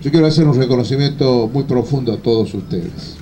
Yo quiero hacer un reconocimiento muy profundo a todos ustedes,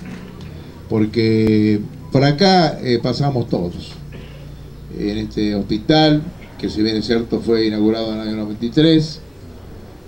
porque por acá eh, pasamos todos. En este hospital, que si bien es cierto fue inaugurado en el año 93,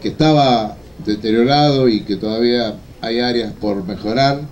que estaba deteriorado y que todavía hay áreas por mejorar,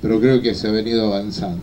pero creo que se ha venido avanzando.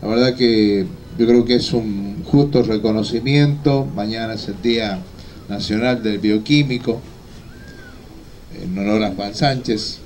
La verdad que yo creo que es un justo reconocimiento, mañana es el Día Nacional del Bioquímico, en Juan Sánchez,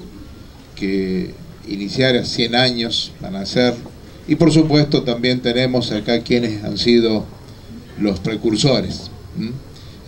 que iniciara 100 años a ser, y por supuesto también tenemos acá quienes han sido los precursores.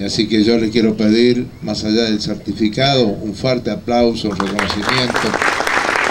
Así que yo les quiero pedir, más allá del certificado, un fuerte aplauso, un reconocimiento.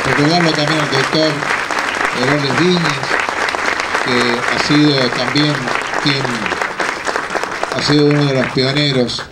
Recordarlo también al doctor Heroles Díñez, que ha sido también quien ha sido uno de los pioneros